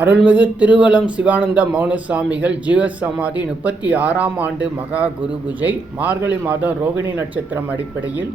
அருள்மிகு திருவலம் சிவானந்த மௌனசாமிகள் ஜீவசமாதி முப்பத்தி ஆறாம் ஆண்டு மகா குரு பூஜை. மார்கழி மாதம் ரோகிணி நட்சத்திரம் அடிப்படையில்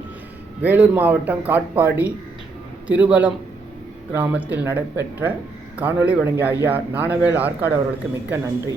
வேலூர் மாவட்டம் காட்பாடி திருவலம் கிராமத்தில் நடைபெற்ற காணொளி வழங்கிய ஐயா ஞானவேல் ஆற்காடு அவர்களுக்கு மிக்க நன்றி.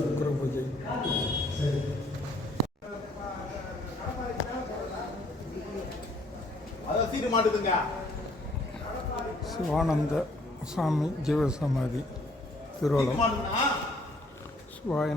சுக்கர பூஜை சிவானந்த சாமி ஜீவசமாதி திருவள்ளம். சிவாய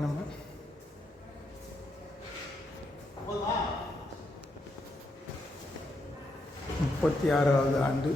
முப்பத்தி ஆறாவது ஆண்டு.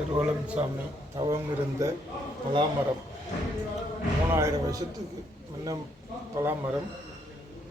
திருவள்ளம் சாமி தவம் இருந்த பலாமரம். மூணாயிரம் வருஷத்துக்கு முன்ன பலாமரம்.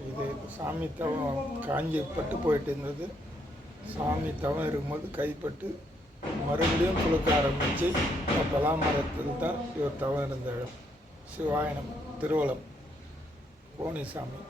இது சாமி தவம் காஞ்சி பட்டு போயிட்டு இருந்தது. சாமி தவம் இருக்கும்போது கைப்பட்டு மறுபடியும் குளுக்க ஆரம்பித்து பலாமரத்தில் தான் இவர் தவம் இருந்த இடம் சிவாயனம் திருவளம் கோணிசாமி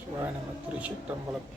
சிவாயனம திருச்சிட்டம்பலம்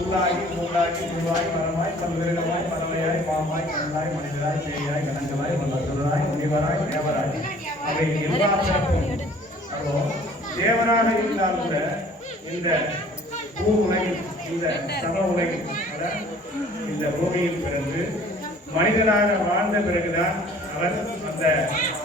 உள்ளாகி மூடாகி உருவாய் மரமாய் பறவையாய் பாம்பாய் மனிதராய் செய்யாய் கணங்களாய் மல்லர்களாய் முனிவராய் தேவராய் அவை எல்லாத்திற்கும் அப்போ தேவராக இருந்தால் கூட இந்த பூ உலகில் இந்த சம உலகில் இந்த பூமியில் பிறந்து மனிதனாக வாழ்ந்த பிறகுதான் அவர் அந்த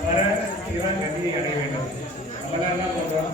வர சிவன் கதியை அடைய வேண்டும் நம்ம என்ன சொல்றோம்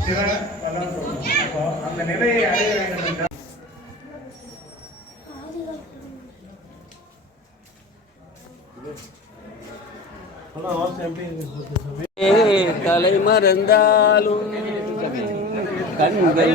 சிவன் பதம் சொல்றோம் அப்போ அந்த நிலையை அடைய வேண்டும் என்றால் தலை மறந்தாலும் கண்கள்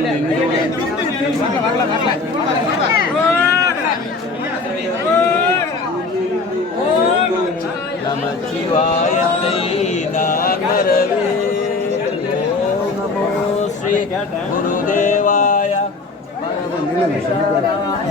குருதேவாய.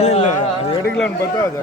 இல்லை அது எடுக்கலான்னு பார்த்தா அது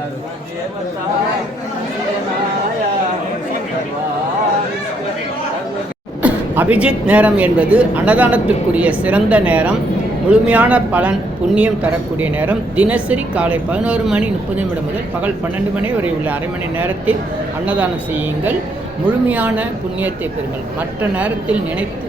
அபிஜித் நேரம் என்பது அன்னதானத்திற்குரிய சிறந்த நேரம். முழுமையான பலன் புண்ணியம் தரக்கூடிய நேரம். தினசரி காலை பதினோரு மணி முப்பது நிமிடம் முதல் பகல் பன்னெண்டு மணி வரை உள்ள அரை மணி நேரத்தில் அன்னதானம் செய்யுங்கள். முழுமையான புண்ணியத்தை பெறுங்கள். மற்ற நேரத்தில் நினைத்து